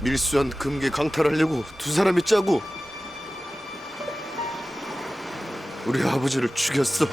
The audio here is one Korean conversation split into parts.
밀수한 금괴 강탈하려고 두 사람이 짜고 우리 아버지를 죽였어.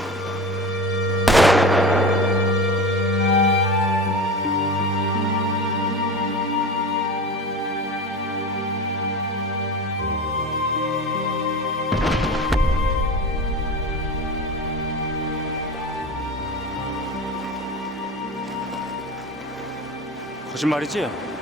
거짓말이지?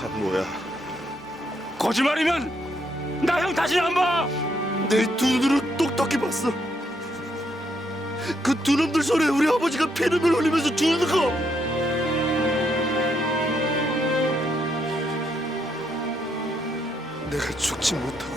강모야, 거짓말이면 나 형 다시 안 봐. 내 두 눈으로 똑똑히 봤어. 그 두 놈들 손에 우리 아버지가 피눈물 흘리면서 죽는 거. 내가 죽지 못하고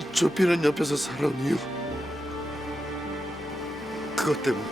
이 좁히는 옆에서 살아온 이유 그것 때문에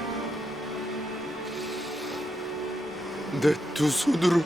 내 두 손으로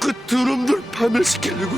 그두 놈들 파멸시키려고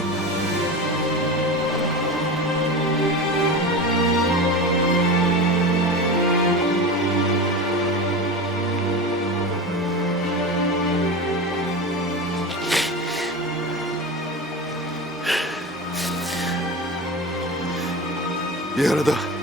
미안하다.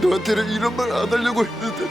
너한테는 이런 말 안 하려고 했는데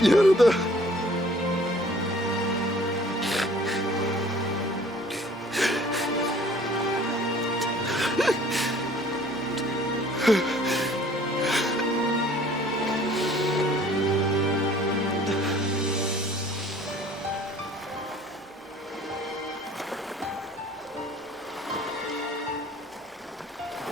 미안하다.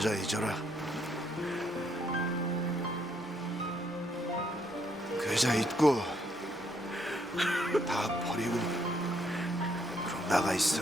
여자 잊어라. 그 여자 잊고 다 버리고 그럼 나가 있어.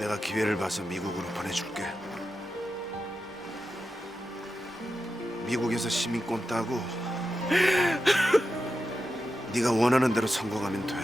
내가 기회를 봐서 미국으로 보내줄게. 미국에서 시민권 따고 네가 원하는 대로 성공하면 돼.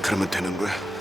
그러면 되는 거야.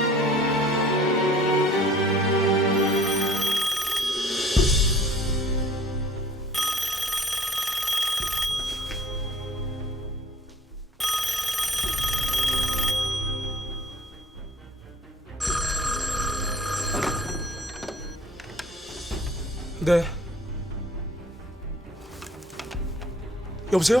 여보세요?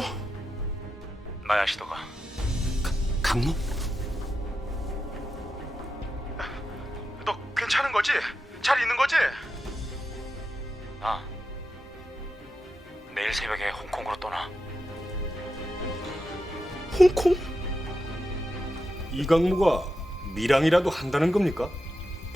나야 시도가. 강무? 너 괜찮은 거지? 잘 있는 거지? 나 내일 새벽에 홍콩으로 떠나. 홍콩? 이강무가 미랑이라도 한다는 겁니까?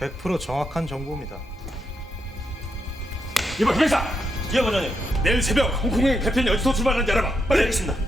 100% 정확한 정보입니다. 이봐 김행사! 이하 원장님 내일 새벽 홍콩행 대표님 어디서 출발하는지 알아봐. 빨리. 알겠습니다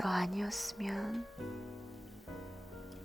너 아니었으면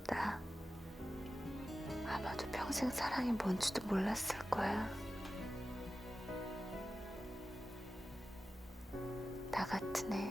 나 아마도 평생 사랑이 뭔지도 몰랐을 거야. 나 같은 애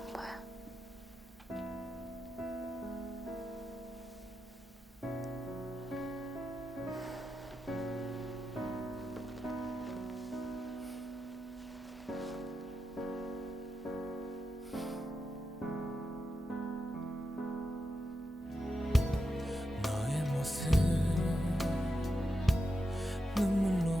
눈물로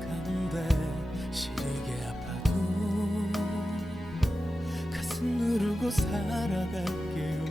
가득한데 시리게 아파도 가슴 누르고 살아갈게요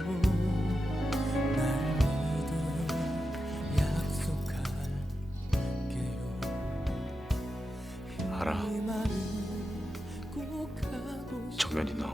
날 믿어 약속할게요 알아. 이 말은 꼭 하고 정면이 너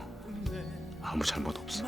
아무 잘못 없어.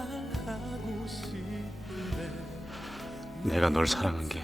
내가 널 사랑한 게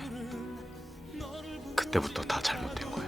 그때부터 다 잘못된 거야.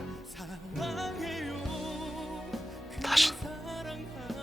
다신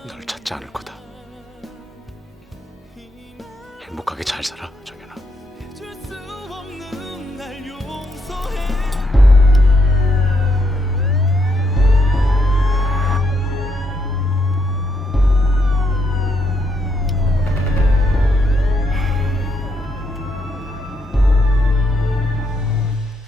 널 찾지 않을 거다. 행복하게 잘 살아, 정연아.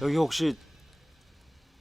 여기 혹시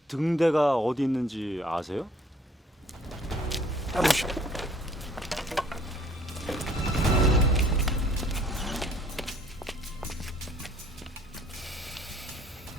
등대가 어디 있는지 아세요?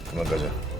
그만 가자.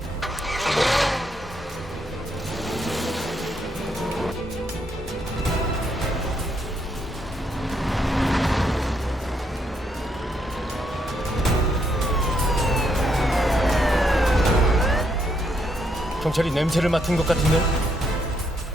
경찰이 냄새를 맡은 것 같은데?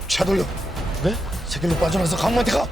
차 돌려. 네? 새길로 빠져나서 강모한테 가.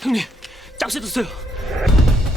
형님, 짝새 줬어요.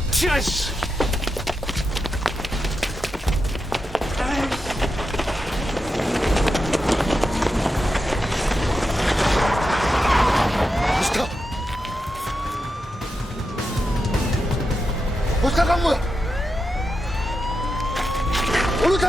치아 씨.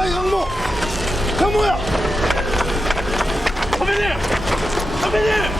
오스카 강모. 강모야. 선배님, 선배님.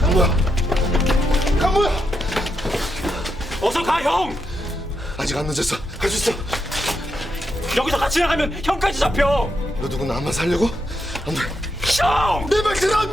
강모야. 강모야. 어서 가 형. 아직 안 늦었어. 할 수 있어. 여기서 같이 나가면 형까지 잡혀. 너 누구 나만 살려고? 안 돼. 형. 내말 들어 임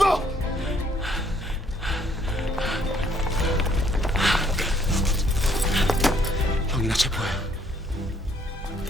마. 형이나 체포해.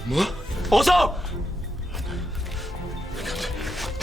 뭐? 어서.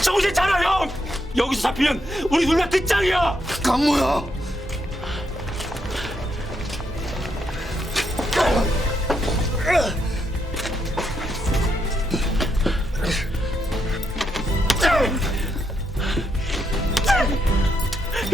정신 차려 형. 여기서 잡히면 우리 둘다 끝장이야. 강모야.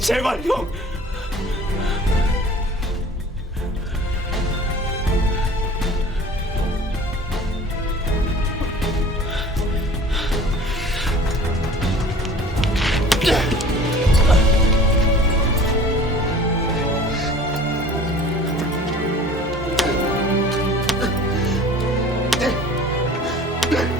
제발 형.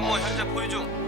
이강모 현재 포위 중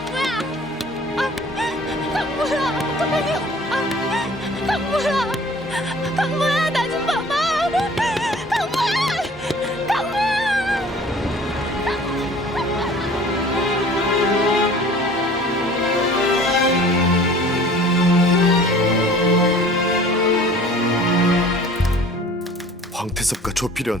황태섭과 조필현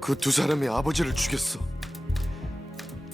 그 두 사람이 아버지를 죽였어.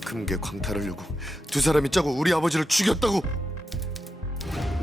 금괴 광탈하려고 두 사람이 짜고 우리 아버지를 죽였다고.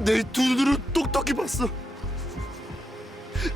내 두 눈으로 똑똑히 봤어.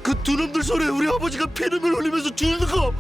그 두 놈들 손에 우리 아버지가 피눈물 흘리면서 죽는 거.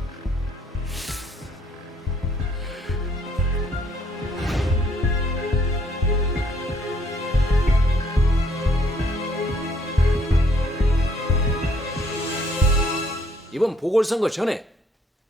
이번 보궐선거 전에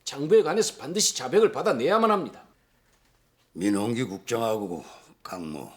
장부에 관해서 반드시 자백을 받아내야만 합니다. 민홍기 국장하고 강모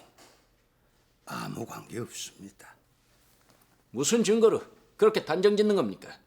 아무 관계 없습니다. 무슨 증거로 그렇게 단정 짓는 겁니까?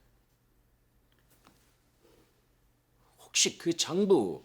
혹시 그 장부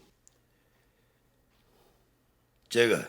제가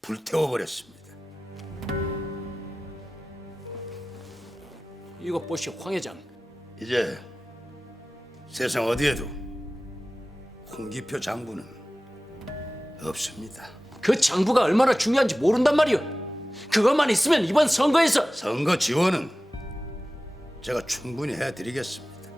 불태워 버렸습니다. 이것 보시오 황 회장 이제 세상 어디에도 홍기표 장부는 없습니다. 그 장부가 얼마나 중요한지 모른단 말이오. 그것만 있으면 이번 선거에서 선거 지원은 제가 충분히 해드리겠습니다.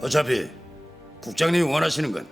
어차피 국장님이 원하시는 건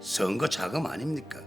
선거 자금 아닙니까?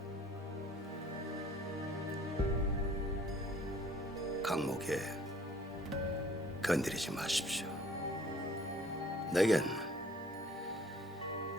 강목에 건드리지 마십시오. 내겐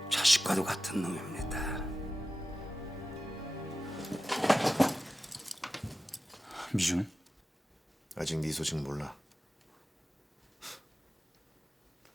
자식과도 같은 놈입니다. 미준 아직 네 소식 몰라.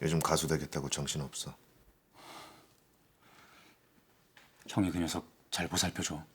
요즘 가수 되겠다고 정신 없어. 형이 그 녀석 잘 보살펴줘.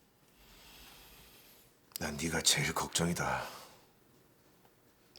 난 네가 제일 걱정이다.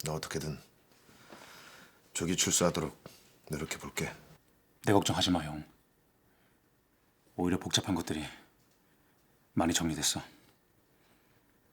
너 어떻게든 조기 출소하도록 노력해 볼게. 내 걱정하지 마 형. 오히려 복잡한 것들이 많이 정리됐어.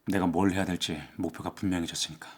내가 뭘 해야 될지 목표가 분명해졌으니까.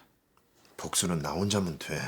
복수는 나 혼자면 돼.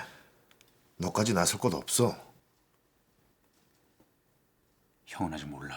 너까지 나설 것 없어. 형은 아직 몰라.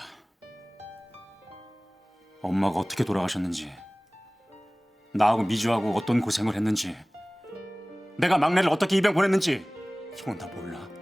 엄마가 어떻게 돌아가셨는지, 나하고 미주하고 어떤 고생을 했는지, 내가 막내를 어떻게 입양 보냈는지 형은 다 몰라.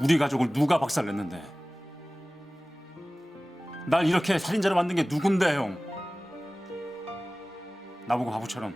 우리 가족을 누가 박살냈는데? 날 이렇게 살인자로 만든 게 누군데 형? 나보고 바보처럼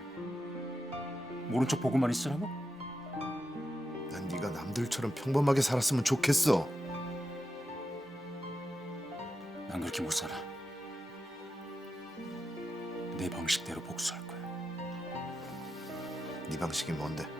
모른 척 보고만 있으라고? 난 네가 남들처럼 평범하게 살았으면 좋겠어. 난 그렇게 못 살아. 내 방식대로 복수할 거야. 네 방식이 뭔데?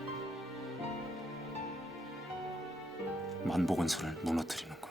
만복원소를 무너뜨리는 거.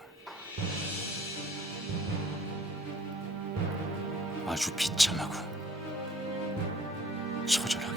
아주 비참하고 처절하게.